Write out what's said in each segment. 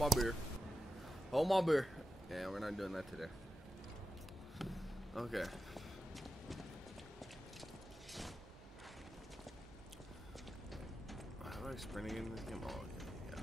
my beer. Hold my beer. Yeah, we're not doing that today. Okay. How do I sprint again in this game? Oh, okay,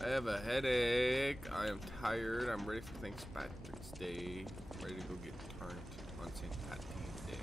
yeah. I have a headache. I am tired. I'm ready for. Patrick's Day. I'm ready to go get turned on St. Patrick's Day.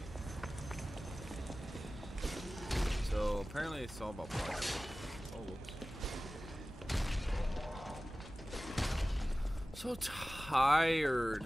So apparently it's all about blood. So tired.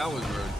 That was rude.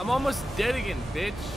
I'm almost dead again, bitch.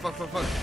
Fuck, fuck, fuck,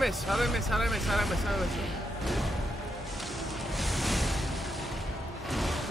Sálveme, sálveme, sálveme, sálveme, sálveme.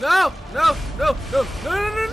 No, no, no, no, no, no, no.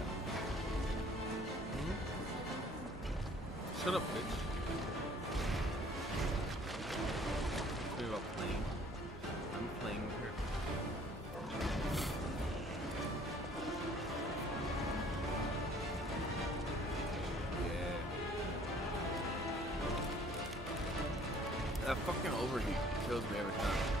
Kills me every time.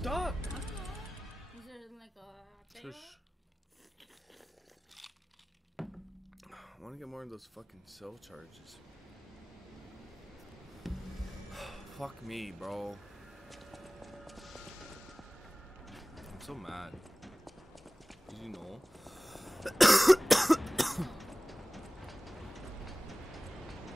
Stuck? Was there like a thing? I want to get more of those fucking cell charges. Fuck me, bro. I'm so mad. Did you know?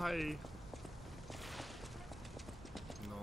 Why? No.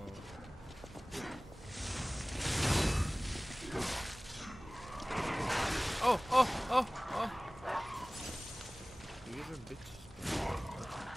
Oh, oh. You guys are bitches.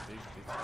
Big bitches.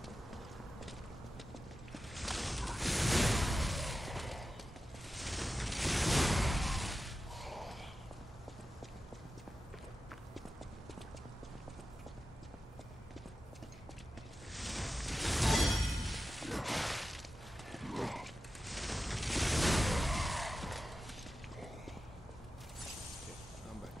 I'm back to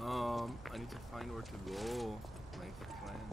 normal. Um, I need to find where to go. My plan.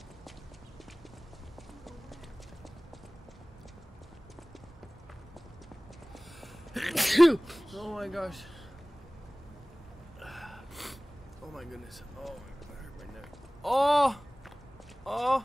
Oh my gosh. Oh my goodness. Oh, that hurt my neck. Oh! Oh!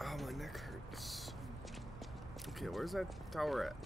Oh, my neck hurts. Okay, where's that tower at?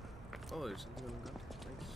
Oh, there's something on the ground. Nice.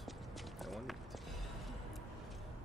I want it.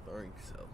Throwing cell.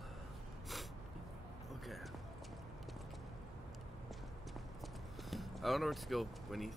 Okay. I don't know where to go, Winnie.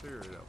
Figure it out.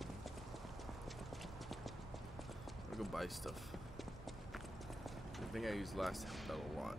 I'm gonna go buy stuff. The thing I used last out a lot.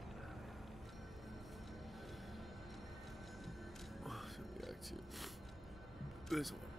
So we actually this one.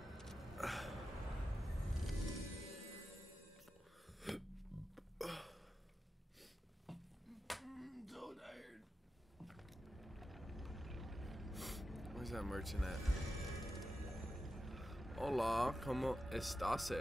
Merchant at? Hola, ¿cómo estás?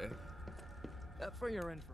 for your info.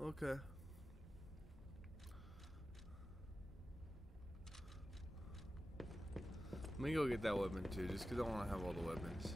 Okay. Let me go get that weapon too, just because I want to have all the weapons.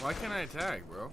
Why can't I attack, bro?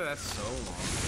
That that's so long.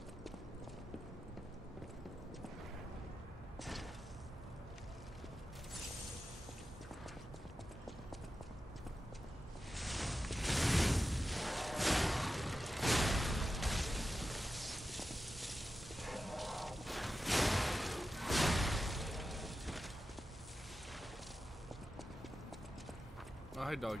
Oh, doggy.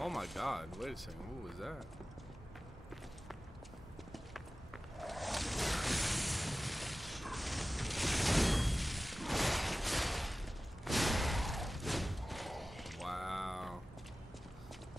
Oh my god, wait a second, what was that? Wow.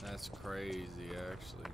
That's crazy, actually.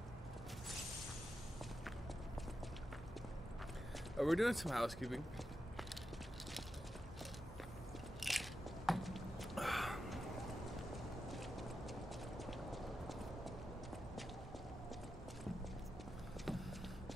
Are we doing some housekeeping?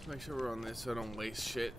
Make sure we're on this so I don't waste shit.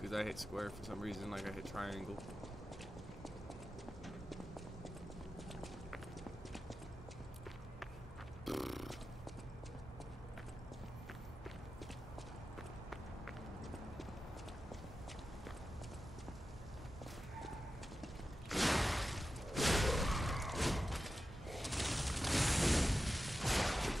Because I hit square for some reason, like I hit triangle.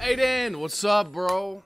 Aiden, what's up, bro?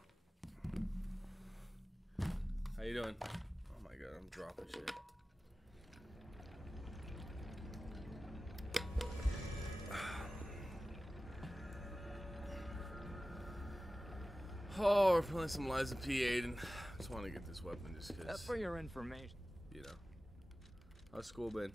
How you doing? Oh my god, I'm dropping shit. Oh, we're playing some Lies of P. Aiden. I just want to get this weapon just because, for your information. you know. How's school been?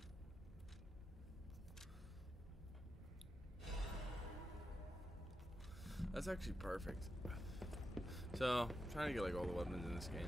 Actually perfect. So, I'm trying to get like all the weapons in this game.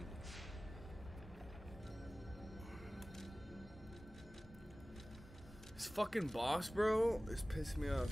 This fucking boss, bro, is pissing me off.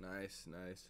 Nice, nice.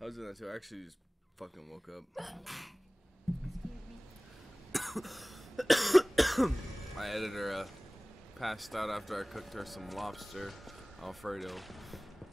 I was doing that too. I actually just fucking woke up. My editor uh, passed out after I cooked her some lobster alfredo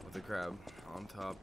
with the crab on top.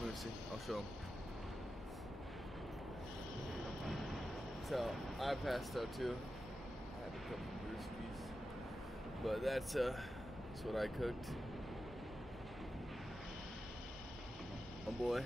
Let me see. I'll show 'em. So I passed out too. I had a couple brewskis, but that's uh, that's what I cooked. Oh boy.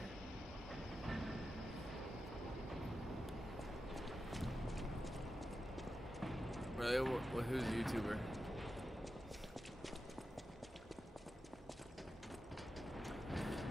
Really? Wh- who's the YouTuber?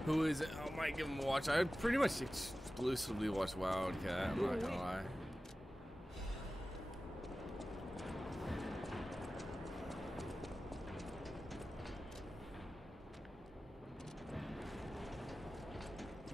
Who is? I might give him a watch. I pretty much exclusively watch Wildcat. I'm not gonna lie.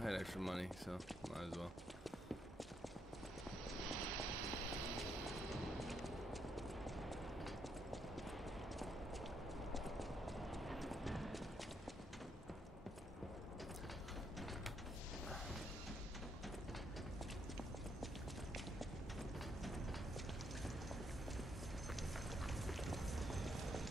I had extra money, so might as well.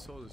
My soul.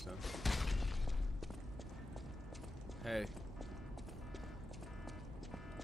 Hey.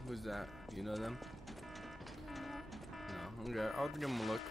Who's that? You know them? No. Okay, I'll give them a look.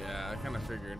Yeah, I kind of figured.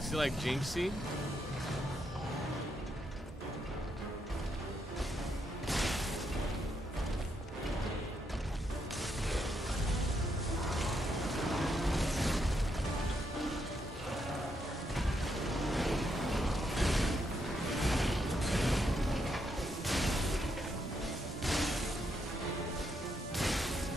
Is he like Jinxie?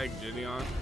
tag Gideon?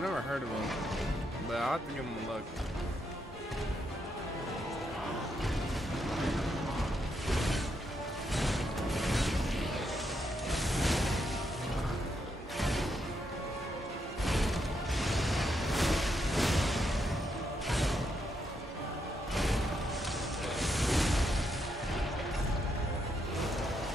I've never heard of him, but I think I'm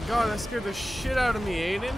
my god, that scared the shit out of me, Aiden.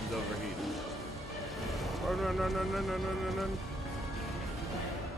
He's overheating. Oh, no, no, no, no, no, no, no, no.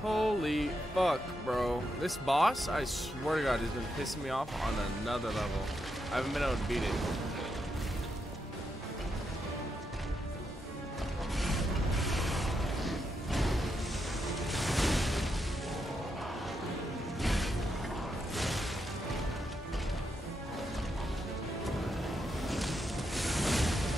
Holy fuck, bro. This boss, I swear to god, has been pissing me off on another level. I haven't been able to beat it.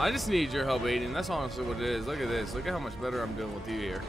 I just need your help, Aiden. That's honestly what it is. Look at this. Look at how much better I'm doing with you here.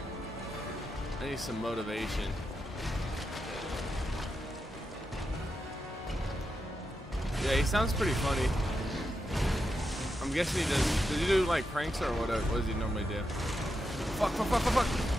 I need some motivation. Yeah, he sounds pretty funny. I'm guessing he does. Does he do like pranks or what? What does he normally do? Fuck! Fuck! Fuck! Fuck! Fuck!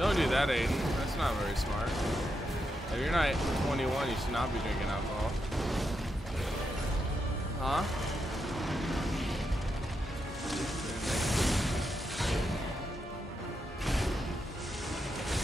Don't do that, Aiden. That's not very smart. If you're not 21, you should not be drinking alcohol. Huh?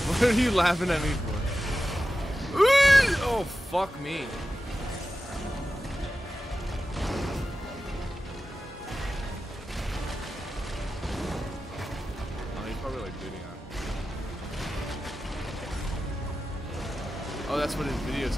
What are you laughing at me for? Oh, fuck me.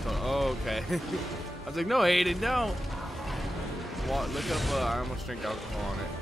Called. Oh, okay. I was like, no, Aiden, no. Look up, uh, I almost drink alcohol on it.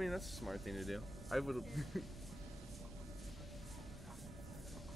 Mean that's a smart thing to do. I would.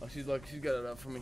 oh, she's lucky. She's got it up for me.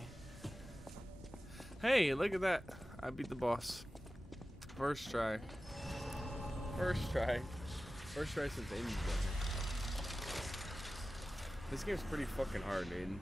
Hey, look at that! I beat the boss. First try. First try. First try since Amy's been here. This game's pretty fucking hard, Aiden.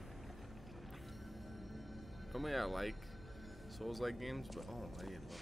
Normally I like Souls-like games, but oh, I didn't love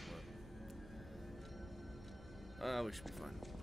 that. Uh, we should be fine.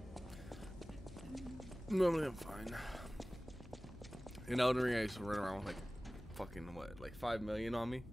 Normally I'm fine. In Elden Ring, I used to run around with like fucking what, like five million on me,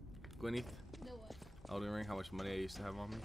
Gwyneth. The what? Elden Ring, how much money I used to have on me.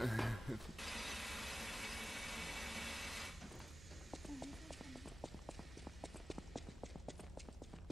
Yeah.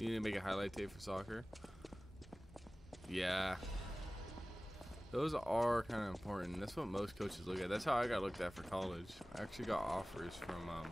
You need to make a highlight tape for soccer. Yeah. Those are kind of important. That's what most coaches look at. That's how I got looked at for college. I actually got offers from um,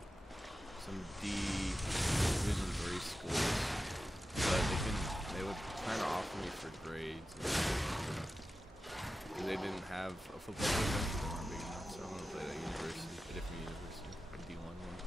some D Division Three schools, but they couldn't. They were trying to offer me for grades. Because they didn't have a football program. weren't. So I'm gonna play at a university, a different university, a D1 one.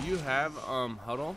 Do you have um Hudl?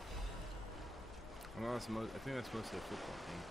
That's mo- I think that's mostly a football thing.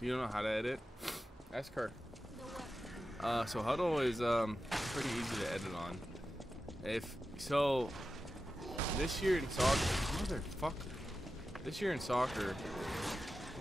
You don't know how to edit? Ask her. Uh, so Hudl is um, pretty easy to edit on. If so, this year in soccer, motherfucker. This year in soccer,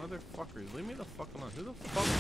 motherfuckers, leave me the fuck alone. Who the fuck you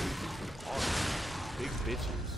think? Big bitches.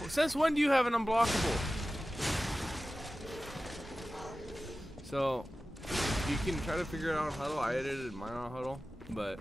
Well, since when do you have an unblockable? So, you can try to figure it out on Hudl. I edited mine on Hudl, but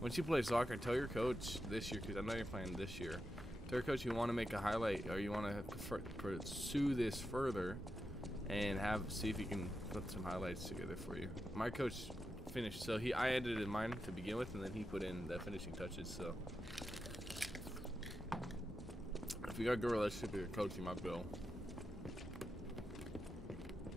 once you play soccer, tell your coach this year, because I know you're playing this year. Tell your coach you want to make a highlight or you want to pursue this further, and have see if he can put some highlights together for you. My coach finished, so he I edited mine to begin with, and then he put in the finishing touches. So if you got a good relationship with your coach, you might go.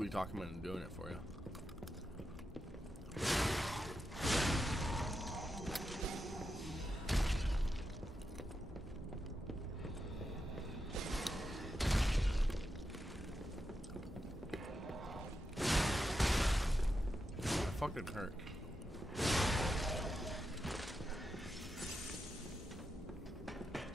Sweet talking about into doing it for you. That fucking hurt.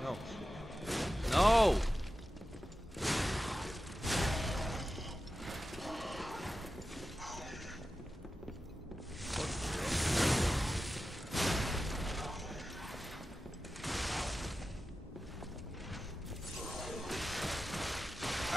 No. No!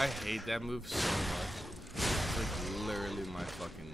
I hate that move so much. It's like literally my fucking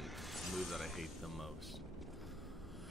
move that I hate the most.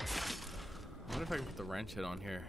I wonder if I can put the wrench hit on here.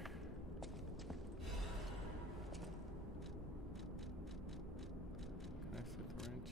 Can I fit the wrench?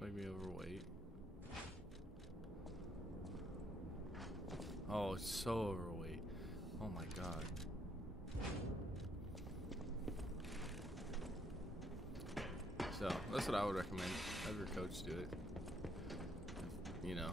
Make me overweight? Oh, it's so overweight. Oh my god. So, that's what I would recommend. Have your coach do it. You know.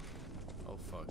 Oh fuck.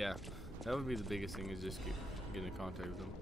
Yeah, that would be the biggest thing is just get, get in contact with them.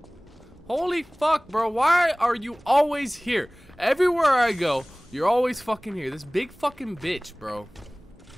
Holy fuck, bro. Why are you always here? Everywhere I go, you're always fucking here. This big fucking bitch, bro.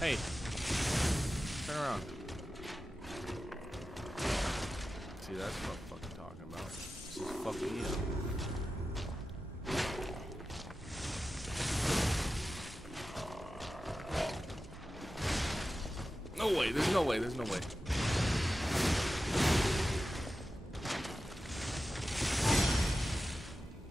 Hey.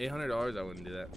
Eight hundred dollars, I wouldn't do that.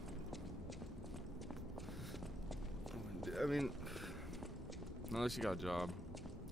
I mean, unless you got a job,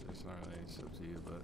it's not really it's up to you. But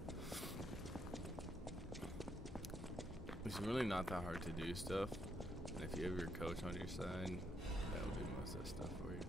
it's really not that hard to do stuff. And if you have your coach on your side, that'll do most of that stuff for you.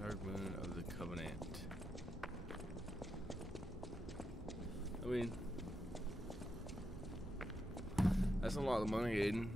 Dark Moon of the Covenant. I mean, that's a lot of money, Aiden.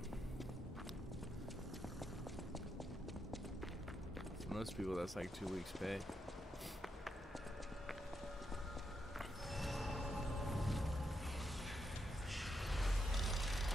Most people, that's like two weeks' pay.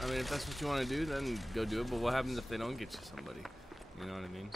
I mean, if that's what you want to do, then go do it. But what happens if they don't get you somebody? You know what I mean?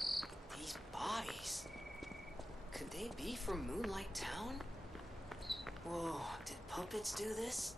These bodies. Could they be from Moonlight Town? Whoa, did puppets do this?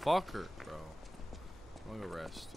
Motherfucker, bro. I'm gonna go rest.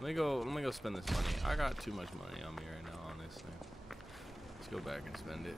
Let me go. Let me go spend this money. I got too much money on me right now, honestly. Let's go back and spend it.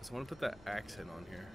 Just want to put that accent on here.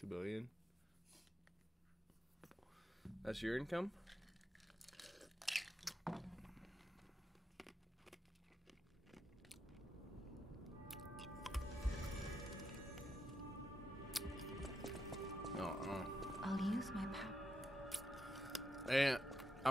Two billion. That's your income.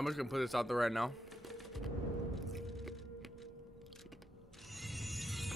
I'm just gonna put this out there right now.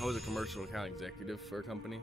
I was a commercial account executive for a company,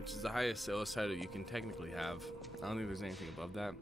which is the highest sales title you can technically have. I don't think there's anything above that.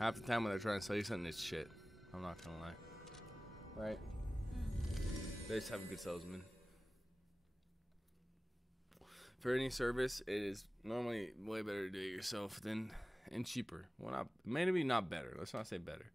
Half the time when they're trying to sell you something, it's shit. I'm not gonna lie. Right? They just have a good salesman. For any service, it is normally way better to do it yourself than and cheaper. Well, not maybe not better. Let's not say better.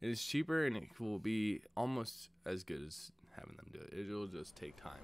It is cheaper and it will be almost as good as having them do it. It will just take time.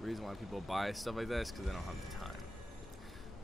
The reason why people buy stuff like that is because they don't have the time.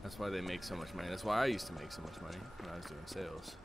That's why they make so much money. That's why I used to make so much money when I was doing sales.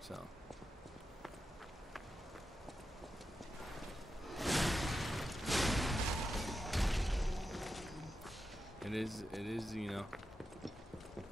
So. It is, it is, you know,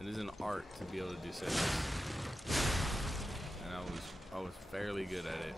it is an art to be able to do sales. And I was, I was fairly good at it.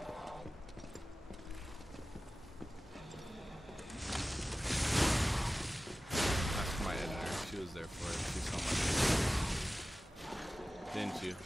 That's my editor. She was there for it. You saw my Didn't you?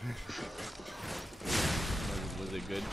was, was it good?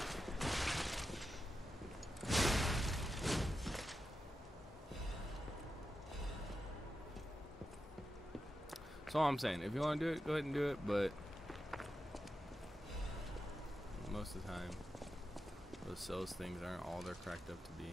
That's all I'm saying. If you want to do it, go ahead and do it, but most of the time, those sales things aren't all they're cracked up to be.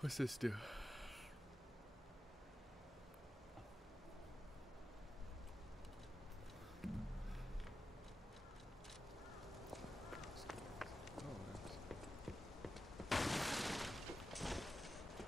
What's this do?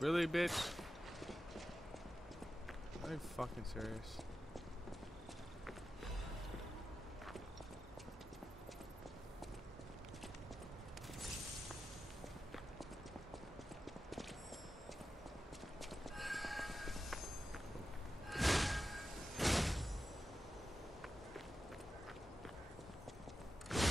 Really, bitch? Fucking serious?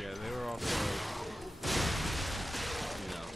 Yeah, they were also, you know,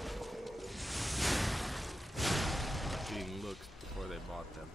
getting looks before they bought them.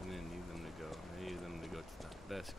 And then need them to go. They need them to go to the best.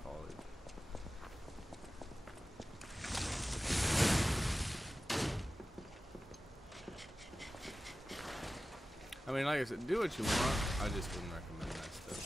I mean, like I said, do what you want. I just wouldn't recommend that stuff.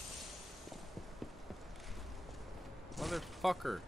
Motherfucker.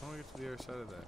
How do to get to the other side of that.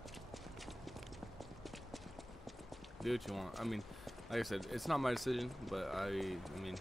Do what you want. I mean, like I said, it's not my decision, but I, I mean,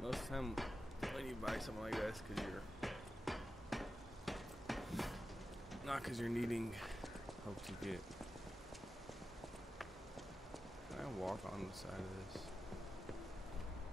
most of the time when you buy something like this, because you're, not because you're needing help to get. Can I walk on the side of this?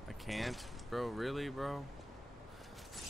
I can't, bro. Really, bro?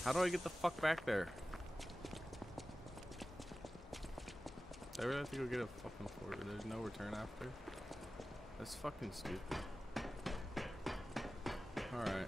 How do I get the fuck back there? I really have to go get a fucking forward. There's no return after. That's fucking stupid. Alright.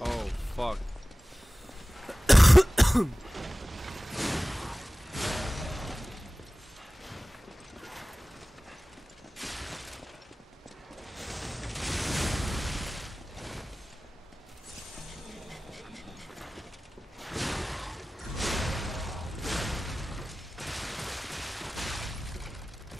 Oh, fuck.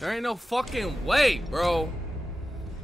There ain't no fucking way, bro.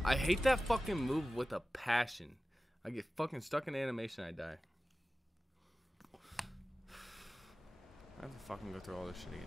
I hate that fucking move with a passion. I get fucking stuck in animation, I die. I have to fucking go through all this shit again.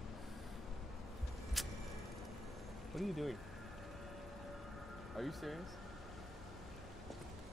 What are you doing? Are you serious?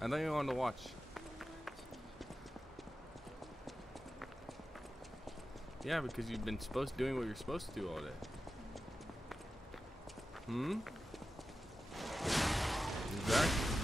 I thought you wanted to watch. Yeah, because you've been supposed to doing what you're supposed to do all day. Hmm? Exactly.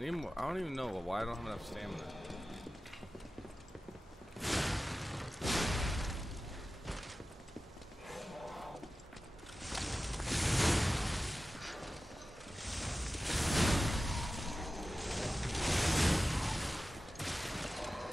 I need more. I don't even know why I don't have enough stamina.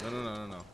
No, no, no, no, no.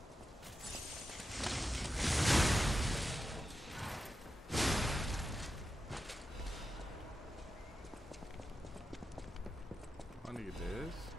I need to get this.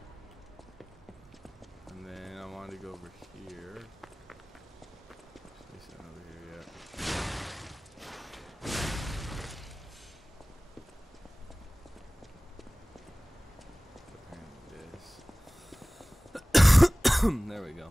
go over here. Space over here yet. Apparently this. there we go.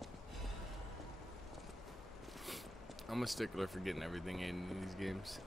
I'm a stickler for getting everything in these games.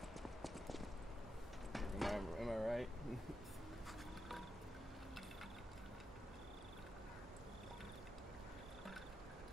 Am I, am I right?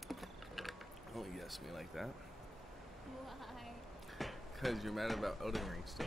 Oh, Don't yes me like that. Why? Because you're mad about Elden Ring still.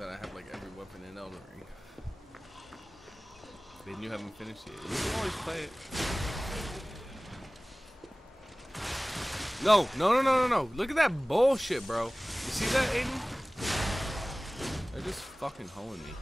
That I have like every weapon in Elden Ring. Then you haven't finished it. You can always play it. No, no, no, no, no, no. Look at that bullshit, bro. You see that, Aiden? They're just fucking hoeing me.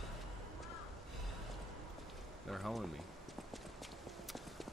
They're hoeing me.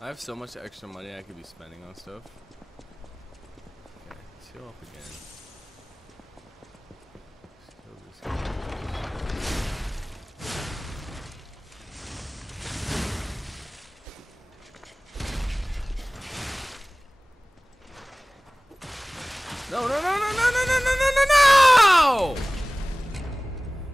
I have so much extra money I could be spending on stuff. Okay, let's heal up again.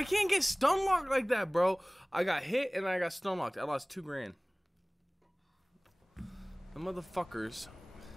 I can't get stun locked like that, bro. I got hit and I got stun locked. I lost two grand. The motherfuckers.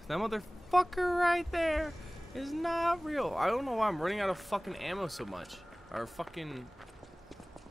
That motherfucker right there is not real. I don't know why I'm running out of fucking ammo so much. Or fucking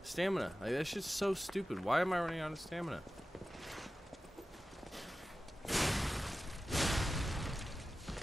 stamina. Like, that shit's so stupid. Why am I running out of stamina?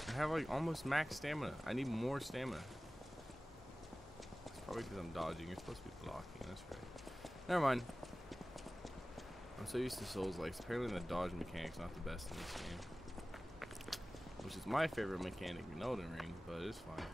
I have like almost max stamina. I need more stamina. Probably because I'm dodging. You're supposed to be blocking. That's right. Never mind. I'm so used to Souls likes. Apparently the dodge mechanic's not the best in this game. Which is my favorite mechanic in Elden Ring, but it's fine.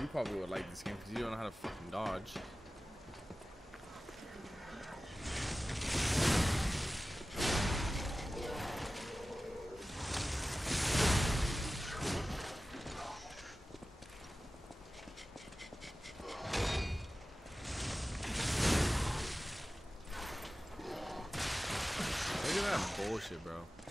You probably would like this game because you don't know how to fucking dodge.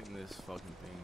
Getting this fucking thing.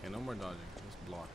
Okay, no more dodging. Just block.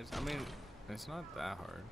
Highlights. I mean, it's not that hard.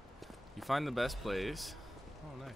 You find the best plays. Oh, nice.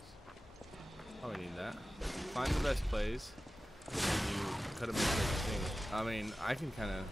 Oh, we need that. You find the best plays. And you cut them into the thing. I mean, I can kind of.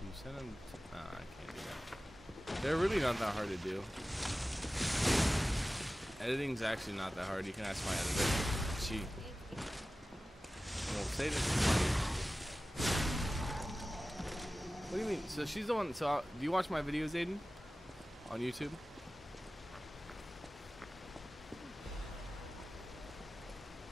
You send them. Nah, I can't do that. They're really not that hard to do. Editing's actually not that hard. You can ask my editor. She. Well, say this. What do you mean? So she's the one. So uh, do you watch my videos, Aiden? On YouTube?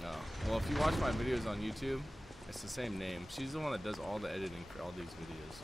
No. Well, if you watch my videos on YouTube, it's the same name. She's the one that does all the editing for all these videos.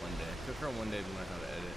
One day. It took her one day to learn how to edit.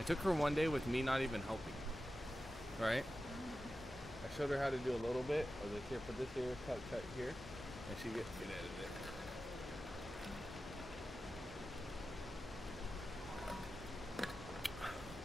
It took her one day with me not even helping. Right? I showed her how to do a little bit. I was like, here, put this here, cut, cut here. And she gets good at it.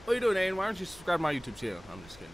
What are you doing, Aiden? Why don't you subscribe to my YouTube channel? I'm just kidding.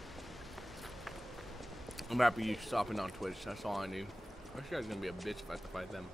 I'm happy you stopping on Twitch. That's all I need. This guy's gonna be a bitch if I have to fight them.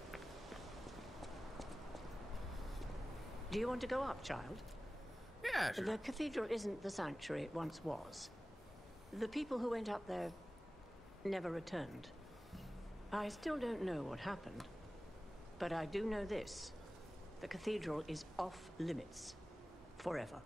Do you want to go up, child? Yeah, sure. The cathedral isn't the sanctuary it once was. The people who went up there never returned. I still don't know what happened, but I do know this. The cathedral is off limits. Forever.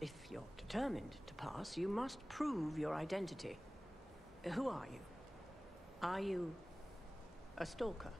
If you're determined to pass, you must prove your identity. Who are you? Are you a stalker?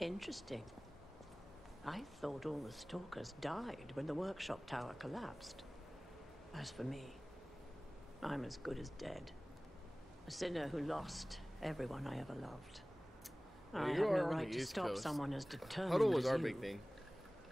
Interesting. I thought all the stalkers died when the workshop tower collapsed. As for me, I'm as good as dead. A sinner who lost everyone I ever loved. Yeah, I have no right to East stop Coast. someone as determined Hudl was as our you. big thing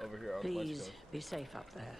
over here on Please be safe up there.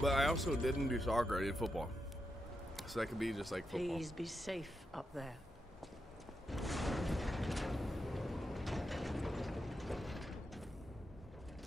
But I also didn't do soccer. I did football. So that could be just like football. Please be safe up there.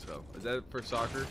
So is that for soccer?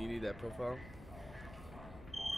Do you need that profile?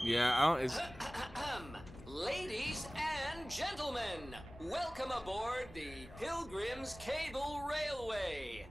Yeah, I don't. It's, Ladies and gentlemen, welcome aboard the Pilgrims Cable Railway.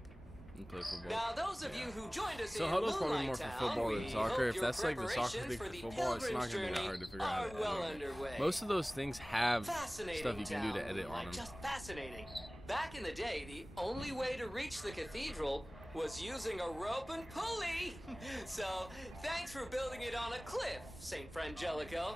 you play football. Now, those of you who joined us So in Hudl's probably Moonlight more for Town, football than soccer. If that's like the soccer preparations thing for for football, it's not gonna be that hard to figure out. how are to well Most of those things have Fascinating stuff you can do to edit on them. Just fascinating. Back in the day, the only way to reach the cathedral was using a rope and pulley. so, thanks for building it on a cliff, Saint Frangelico.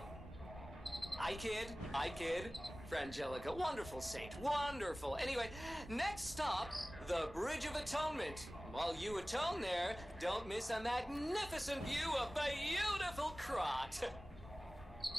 I kid, I kid. Frangelico, wonderful saint, wonderful. Anyway, next stop, the Bridge of Atonement. While you atone there, don't miss a magnificent view of the beautiful Krat.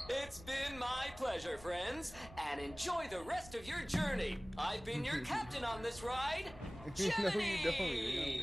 It's been my pleasure, friends, and enjoy the rest of your journey. I've been your captain on this ride, No, you Gemini.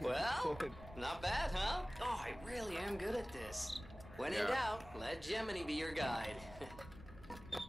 don't, Well, not bad, huh? Oh, I really am good at this. When in doubt, let Gemini be your guide.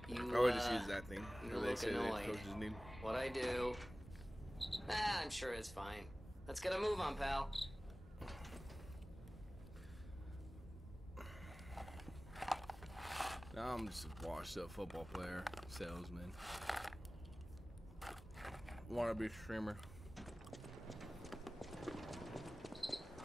you, I would just uh, use that thing. you look annoyed. What I do? Ah, I'm sure it's fine. Let's get a move on, pal. Now I'm just a washed up football player, salesman. Want to be a streamer.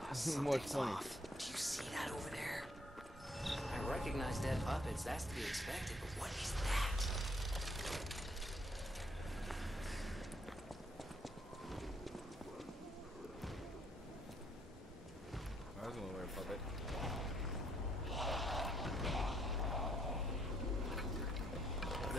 What's Something's funny? off. Do you see that over there? I recognize dead puppets. That's to be expected, but what is that? I was gonna wear a puppet.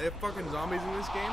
They have fucking zombies in this game?